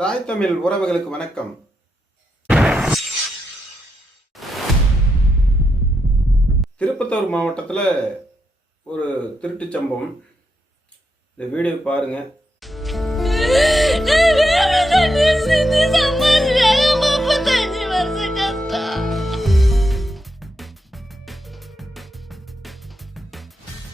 தாய் தமிழ் உறவுகளுக்கு வணக்கம். திருப்பத்தூர் மாவட்டத்தில் ஒரு திருட்டுச் சம்பவம். இந்த வீடியோ பாருங்க.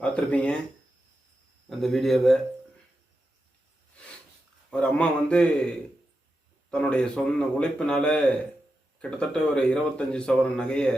பார்த்துருப்பீங்க. அந்த வீடியோவை. ஒரு அம்மா வந்து தன்னுடைய சொந்த உழைப்பினால கிட்டத்தட்ட ஒரு இருபத்தஞ்சி சவரன் நகையை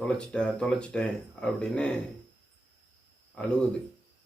தொலைச்சிட்டேன் தொலைச்சிட்டேன் அப்படின்னு அழுவுது.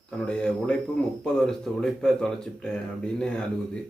தன்னுடைய உழைப்பு முப்பது வருஷத்து உழைப்பை தொலைச்சிட்டேன் அப்படின்னு அழுவுது.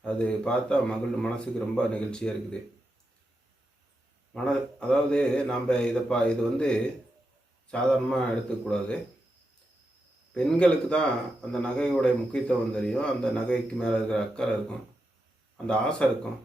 அது பார்த்தா மகள் மனசுக்கு ரொம்ப நிகழ்ச்சியாக இருக்குது. மன அதாவது நம்ம இதை பா இது வந்து சாதாரணமாக எடுத்துக்கூடாது பெண்களுக்கு தான் அந்த நகையோடைய முக்கியத்துவம் தெரியும். அந்த நகைக்கு மேலே இருக்கிற அக்கறை இருக்கும். அந்த ஆசை இருக்கும்.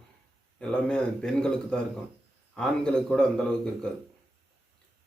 எல்லாமே பெண்களுக்கு தான் இருக்கும். ஆண்களுக்கு கூட அந்த அளவுக்கு இருக்காது.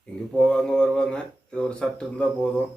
எங்கே போவாங்க வருவாங்க. இது ஒரு சட்டை இருந்தால் போதும்.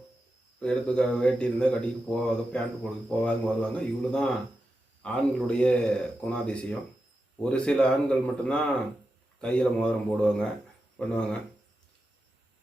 எடுத்து வேட்டி இருந்தால் கட்டிட்டு போவாங்க பேண்ட் போட்டு போவாங்க வருவாங்க. இவ்வளோ தான் ஆண்களுடைய குணாதிசயம். ஒரு சில ஆண்கள் மட்டும்தான் கையில் மோதிரம் போடுவாங்க பண்ணுவாங்க.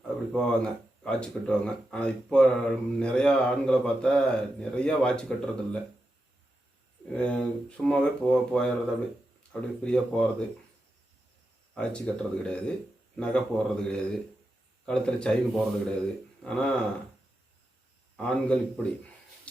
அப்படி போவாங்க. வாட்ச் கட்டுவாங்க. ஆனால் இப்போ நிறையா ஆண்களை பார்த்தா நிறையா வாட்ச் கட்டுறதில்ல. சும்மாவே போ போயிடுறது அப்படி அப்படி ஃப்ரீயாக போகிறது வாட்ச் கட்டுறது கிடையாது. நகை போடுறது கிடையாது. கழுத்தில் செயின் போடுறது கிடையாது. ஆனால் ஆண்கள் இப்படி.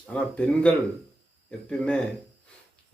ஆனால் பெண்கள் எப்பயுமே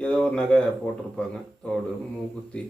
ஏதோ ஒரு நகை போட்டிருப்பாங்க. தோடு மூக்குத்தி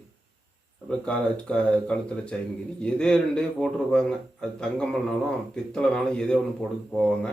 அப்புறம் க க கழுத்தில் செயின் கிணி எதே ரெண்டே போட்டிருப்பாங்க. அது தங்கம்னாலும் பித்தளைனாலும் எதே ஒன்று போட்டு போவாங்க.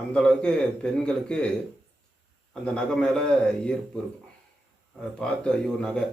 அந்த அளவுக்கு பெண்களுக்கு அந்த நகை மேலே ஈர்ப்பு இருக்கும். அதை பார்த்து ஐயோ நகை.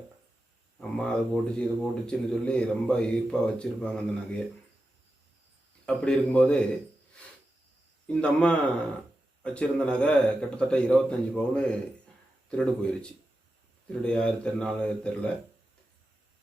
அம்மா அது போட்டுச்சு இது போட்டுச்சுன்னு சொல்லி ரொம்ப ஈர்ப்பாக வச்சுருப்பாங்க அந்த நகையை. அப்படி இருக்கும்போது இந்த அம்மா வச்சுருந்த நகை கிட்டத்தட்ட இருபத்தஞ்சி பவுன் திருடு போயிருச்சு. திருடு யார் தெரினால தெரில.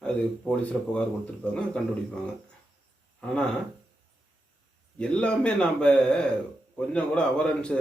அது போலீஸில் புகார் கொடுத்துருப்பாங்க கண்டுபிடிப்பாங்க. ஆனால் எல்லாமே நாம் கொஞ்சம் கூட அவரன்ஸு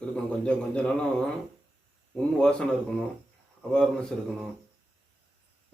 இருக்கணும். கொஞ்சம் கொஞ்ச நாளும் முன் வாசனை இருக்கணும் அவேர்னஸ் இருக்கணும்.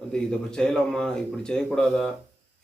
வந்து இதை இப்போ செய்யலாமா? இப்படி செய்யக்கூடாதா?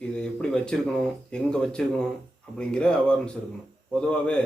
இதை எப்படி வச்சுருக்கணும்? எங்கே வச்சுருக்கணும்? அப்படிங்கிற அவேர்னஸ் இருக்கணும். பொதுவாகவே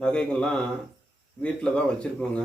நகைகள்லாம் வீட்டில் தான் வச்சுருப்பாங்க.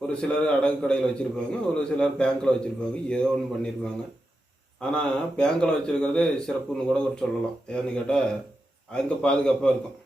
ஒரு சிலர் அடகு கடையில் வச்சுருப்பாங்க ஒரு சிலர் பேங்க்கில் வச்சுருப்பாங்க ஏதோ ஒன்று பண்ணியிருப்பாங்க ஆனால் பேங்க்கில் வச்சுருக்கிறது சிறப்புன்னு கூட ஒரு சொல்லலாம். ஏன்னு கேட்டால் அங்கே பாதுகாப்பாக இருக்கும்.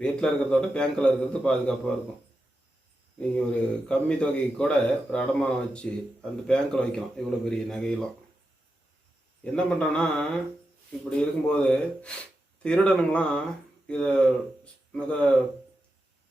வீட்டில் இருக்கிறத விட பேங்க்கில் இருக்கிறது பாதுகாப்பாக இருக்கும். நீங்கள் ஒரு கம்மி தொகைக்கு கூட ஒரு அடமானம் வச்சு அந்த பேங்க்கில் வைக்கலாம் இவ்வளோ பெரிய நகையெல்லாம். என்ன பண்ணுறோன்னா இப்படி இருக்கும்போது திருடனுங்களாம் இதை மிக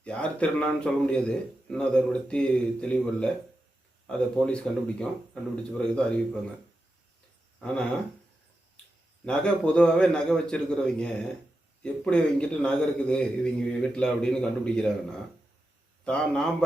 யார் திருடினான்னு சொல்ல முடியாது. இன்னும் அதை பற்றி தெளிவு இல்லை. அதை போலீஸ் கண்டுபிடிக்கும். கண்டுபிடிச்ச பிறகு தான் அறிவிப்பாங்க. ஆனால் நகை பொதுவாகவே நகை வச்சுருக்கிறவங்க எப்படி இவங்கிட்ட நகை இருக்குது இவங்க வீட்டில் அப்படின்னு கண்டுபிடிக்கிறாங்கன்னா தான் நாம்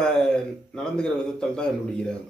நடந்துக்கிற விதத்தில் தான் கண்டுபிடிக்கிறாங்க.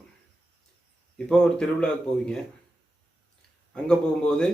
இப்போ ஒரு திருவிழாவுக்கு போவீங்க. அங்கே போகும்போது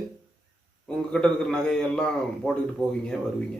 உங்ககிட்ட இருக்கிற நகையெல்லாம் போட்டுக்கிட்டு போவீங்க வருவீங்க.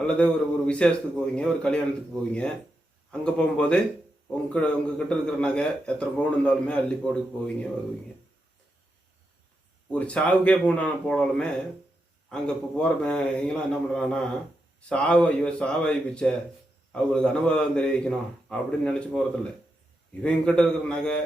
அல்லது ஒரு ஒரு விசேஷத்துக்கு போவீங்க ஒரு கல்யாணத்துக்கு போவீங்க. அங்கே போகும்போது உங்க உங்ககிட்ட இருக்கிற நகை எத்தனை பவுன் இருந்தாலுமே அள்ளி போட்டு போவீங்க வருவீங்க. ஒரு சாவுக்கே போனா போனாலுமே அங்கே இப்போ போகிறப்ப இவங்களாம் என்ன பண்ணுறாங்கன்னா சாவு ஐயோ சாவாயி பிச்சை அவங்களுக்கு அனுபவம் தெரிவிக்கணும் அப்படின்னு நினச்சி போகிறதில்ல இவங்ககிட்ட இருக்கிற நகை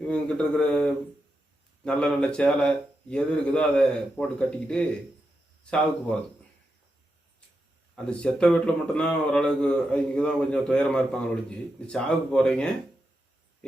இவங்ககிட்ட இருக்கிற நல்ல நல்ல சேலை எது இருக்குதோ அதை போட்டு கட்டிக்கிட்டு சாவுக்கு போகிறது அந்த செத்த வீட்டில் மட்டும்தான் ஓரளவுக்கு அவங்க தான் கொஞ்சம் துயரமாக இருப்பாங்க ஒழிஞ்சு. இந்த சாவுக்கு போகிறவங்க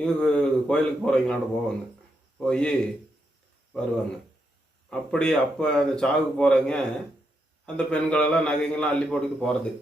இவங்க கோயிலுக்கு போகிறவங்களாண்ட போவாங்க. போய் வருவாங்க. அப்படி அப்போ அந்த சாவுக்கு போகிறவங்க அந்த பெண்களெல்லாம் நகைங்கெல்லாம் அள்ளி போட்டுக்கு போகிறது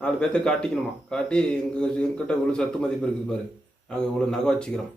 நாலு பேர்த்த காட்டிக்கணுமா? காட்டி எங்கள் எங்கிட்ட இவ்வளோ சத்து மதிப்பு இருக்குது பாரு. நாங்கள் இவ்வளோ நகை வச்சுக்கிறோம்.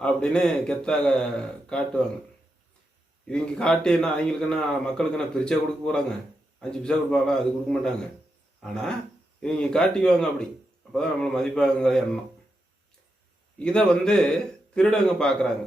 அப்படின்னு கெத்தாக காட்டுவாங்க. இவங்க காட்டி என்ன அவங்களுக்கு என்ன மக்களுக்கு என்ன பிரிச்சா கொடுக்க போகிறாங்க அஞ்சு பைசா கொடுப்பாங்களா அது கொடுக்க மாட்டாங்க. ஆனால் இவங்க காட்டிக்குவாங்க அப்படி. அப்போ தான் நம்மளை மதிப்பாங்கிற எண்ணம். இதை வந்து திருடங்க பார்க்குறாங்க.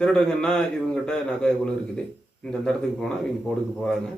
திருடங்கன்னா இவங்ககிட்ட நகை இவ்வளோ இருக்குது? இந்த இடத்துக்கு போனால் இவங்க போட்டுக்கிட்டு போகிறாங்க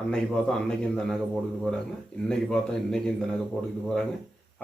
அன்னைக்கு பார்த்தோம் அன்னைக்கு இந்த நகை போட்டுக்கிட்டு போகிறாங்க இன்னைக்கு பார்த்தோம் இன்னைக்கு இந்த நகை போட்டுக்கிட்டு போகிறாங்க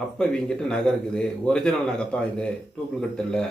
அப்போ இவங்ககிட்ட நகை இருக்குது. ஒரிஜினல் நகை தான் இது. டூப்ளிகேட் இல்லை.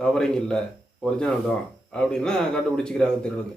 கவரிங் இல்லை. ஒரிஜினல் தான். அப்படின்னா கண்டுபிடிச்சிக்கிறாங்க திருடுங்க.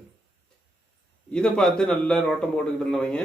இதை பார்த்து நல்லா நோட்டம் போட்டுக்கிட்டு இருந்தவங்க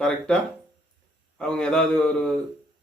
கரெக்டாக அவங்க ஏதாவது ஒரு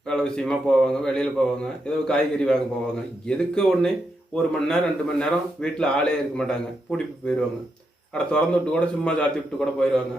வேலை விஷயமா போவாங்க வெளியில் போவாங்க ஏதோ காய்கறி வாங்க போவாங்க. எதுக்கு ஒன்று ஒரு மணி நேரம் ரெண்டு மணி நேரம் வீட்டில் ஆளே இருக்க மாட்டாங்க. பூட்டிட்டு போயிடுவாங்க அட திறந்து விட்டு கூட சும்மா சாத்தி விட்டு கூட போயிடுவாங்க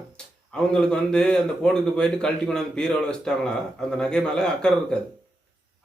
அவங்களுக்கு வந்து அந்த போட்டுக்கு போயிட்டு கழட்டி கொண்டாந்து பீரோவில் வச்சுட்டாங்களா அந்த நகை மேலே அக்கறை இருக்காது.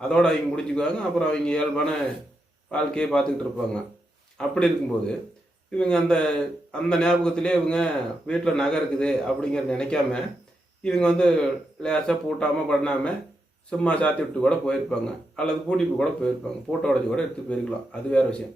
அதோட அவங்க முடிஞ்சுக்குவாங்க. அப்புறம் அவங்க இயல்பான வாழ்க்கையை பார்த்துக்கிட்டு இருப்பாங்க. அப்படி இருக்கும்போது இவங்க அந்த அந்த ஞாபகத்திலே இவங்க வீட்டில் நகை இருக்குது அப்படிங்கிறத நினைக்காம இவங்க வந்து லேசாக பூட்டாமல் பண்ணாமல் சும்மா சாத்தி விட்டு கூட போயிருப்பாங்க. அல்லது பூட்டிப்பு கூட போயிருப்பாங்க. பூட்டை உடச்சி கூட எடுத்து போயிருக்கலாம். அது வேறு விஷயம்.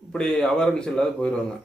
இப்படி அவேர்னஸ் இல்லாத போயிடுவாங்க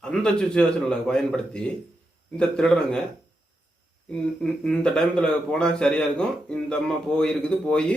அந்த சுச்சுவேஷனில் பயன்படுத்தி இந்த திருடனுங்க இந்த- இந்த டைமில் போனால் சரியாக இருக்கும். இந்த அம்மா போயிருக்குது போய்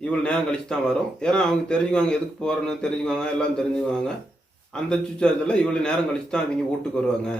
இவ்வளோ நேரம் கழிச்சு தான் வரும். ஏன்னா அவங்க தெரிஞ்சுக்குவாங்க எதுக்கு போகிறேன்னு தெரிஞ்சுக்குவாங்க எல்லாம் தெரிஞ்சுக்குவாங்க. அந்த சுச்சுவேஷனில் இவ்வளோ நேரம் கழிச்சு தான் அவங்க வீட்டுக்கு வருவாங்க.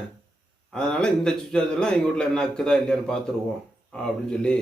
அதனால் இந்த சுச்சுவேஷனில் எங்கள் வீட்டில் என்ன இருக்குதா இல்லையான்னு பார்த்துருவோம் அப்படின்னு சொல்லி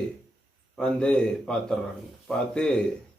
வந்து பார்த்துட்றாங்க. பார்த்து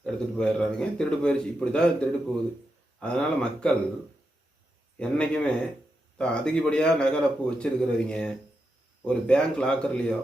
எடுத்துகிட்டு போயிடுறாங்க திருடு போயிடுச்சு இப்படி தான் திருடு போகுது. அதனால் மக்கள் என்றைக்குமே தான் அதிகப்படியாக நகரப்பு வச்சுருக்கிறவங்க ஒரு பேங்க் லாக்கர்லேயோ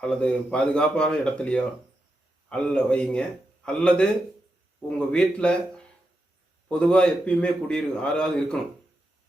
அல்லது பாதுகாப்பான இடத்துலையோ அல்ல வைங்க. அல்லது உங்கள் வீட்டில் பொதுவாக எப்பயுமே குடியிரு யாராவது இருக்கணும்.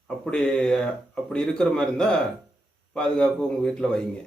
அப்படி அப்படி இருக்கிற மாதிரி இருந்தால் பாதுகாப்பு உங்கள் வீட்டில் வைங்க.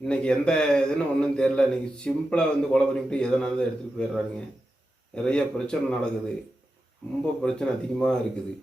இன்றைக்கி எந்த இதுன்னு ஒன்றும் தெரில இன்னைக்கு சிம்பிளாக வந்து கொலை பண்ணிவிட்டு எதனால தான் எடுத்துகிட்டு போயிடுறாங்க நிறைய பிரச்சனை நடக்குது. ரொம்ப பிரச்சனை அதிகமாக இருக்குது.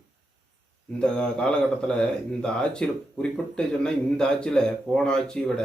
இந்த காலகட்டத்தில் இந்த ஆட்சியில் குறிப்பிட்டு சொன்னால் இந்த ஆட்சியில் போன ஆட்சியை விட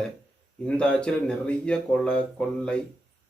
இந்த ஆட்சியில் நிறைய கொலை கொள்ளை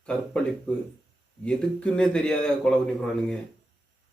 கற்பழிப்பு எதுக்குன்னே தெரியாத கொலை பண்ணி போகிறானுங்க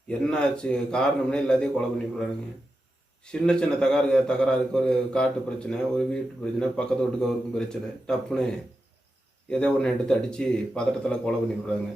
என்ன ஆச்சு காரணம்னே எல்லாத்தையும் கொலை பண்ணி போகிறானுங்க சின்ன சின்ன தகராறு தகராறுக்கு ஒரு காட்டு பிரச்சனை ஒரு வீட்டு பிரச்சனை பக்கத்து வீட்டுக்கு அவருக்கும் பிரச்சனை டப்புன்னு ஏதோ ஒன்று எடுத்து அடித்து பதட்டத்தில் கொலை பண்ணி விடுறாங்க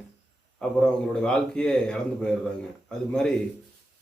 அப்புறம் அவங்களோட வாழ்க்கையே இழந்து போயிடுறாங்க. அது மாதிரி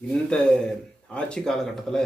இந்த ஆட்சி காலகட்டத்தில்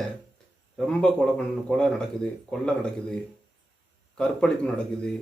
ரொம்ப கொலை பண்ண கொலை நடக்குது கொள்ளை நடக்குது கற்பழிப்பு நடக்குது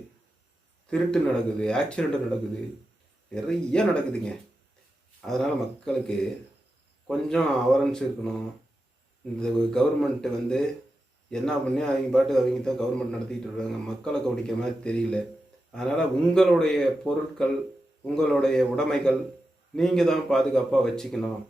திருட்டு நடக்குது ஆக்சிடெண்ட் நடக்குது நிறைய நடக்குதுங்க. அதனால் மக்களுக்கு கொஞ்சம் அவரன்ஸ் இருக்கணும். இந்த கவர்மெண்ட்டு வந்து என்ன பண்ணி அவங்க பாட்டு அவங்க தான் கவர்மெண்ட் நடத்திக்கிட்டு இருக்காங்க. மக்களை கவனிக்கிற மாதிரி தெரியல. அதனால் உங்களுடைய பொருட்கள் உங்களுடைய உடைமைகள் நீங்கள் தான் பாதுகாப்பாக வச்சுக்கணும்.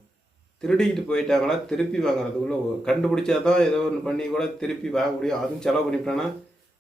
திருடிக்கிட்டு போயிட்டாங்களா திருப்பி வாங்குறதுக்குள்ளே கண்டுபிடிச்சா தான் ஏதோ ஒன்று பண்ணி கூட திருப்பி வாங்க முடியும். அதுவும் செலவு பண்ணிவிட்டானா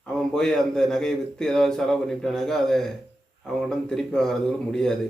அவன் போய் அந்த நகையை விற்று ஏதாவது செலவு பண்ணிவிட்டானாக்கா அதை அவங்கள்ட்ட திருப்பி வாங்குறதுக்குள்ள முடியாது.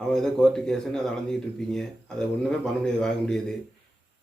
அவன் ஏதோ கோர்ட்டு கேஸுன்னு அதை அலைஞ்சிக்கிட்டு இருப்பீங்க. அதை ஒன்றுமே பண்ண முடியாது வாங்க முடியாது.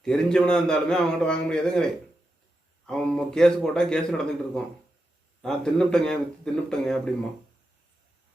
தெரிஞ்சவனாக இருந்தாலுமே அவங்ககிட்ட வாங்க முடியாதுங்கிறேன். அவன் கேஸ் போட்டால் கேஸ் நடந்துக்கிட்டு இருக்கும். நான் தின்னுப்ட்டேங்க தின்னுப்பிட்டேங்க தின்னுப்ட்டேங்க அப்படிம்பான்.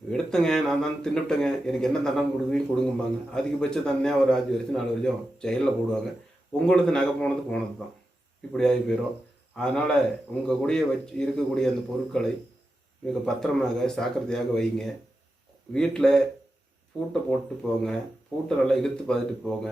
எடுத்தங்க நான் தான் தின்னுப்ட்டேங்க எனக்கு என்ன தண்டம் கொடுக்குறீங்க கொடுங்கம்பாங்க. அதிகபட்ச தண்டனையாக ஒரு அஞ்சு வருஷம் நாலு வருஷம் ஜெயிலில் போடுவாங்க. உங்களுக்கு நகை போனது போனது தான் இப்படி ஆகி போயிடும் அதனால் உங்கள் கூடயே வச்சு இருக்கக்கூடிய அந்த பொருட்களை மிக பத்திரமாக சாக்கிரதையாக வைங்க. வீட்டில் பூட்டை போட்டு போங்க. பூட்டை நல்லா இழுத்து பார்த்துட்டு போங்க.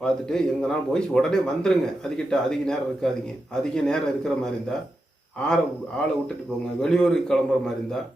பார்த்துட்டு எங்கேனாலும் போய் உடனே வந்துடுங்க அதுக்கிட்ட அதிக நேரம் இருக்காதீங்க. அதிக நேரம் இருக்கிற மாதிரி இருந்தால் ஆளை ஆளை விட்டுட்டு போங்க. வெளியூருக்கு கிளம்புற மாதிரி இருந்தால்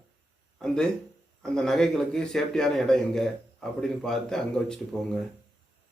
அந்த அந்த நகைகளுக்கு சேஃப்டியான இடம் எங்கே? அப்படின்னு பார்த்து அங்கே வச்சுட்டு போங்க.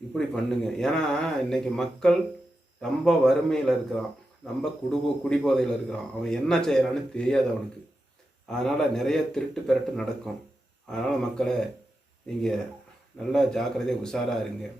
இப்படி பண்ணுங்க. ஏன்னா இன்றைக்கி மக்கள் ரொம்ப வறுமையில் இருக்கிறான். ரொம்ப குடுபோ குடிபோதையில் இருக்கிறான். அவன் என்ன செய்கிறான்னு தெரியாது அவனுக்கு. அதனால் நிறைய திருட்டு பெரட்டு நடக்கும். அதனால் மக்களை நீங்கள் நல்லா ஜாக்கிரதையாக உஷாராக இருங்க.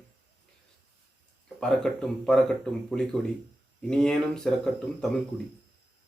பறக்கட்டும் பறக்கட்டும் புலிக்கொடி இனியேனும் சிறக்கட்டும் தமிழ்குடி.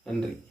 நன்றி.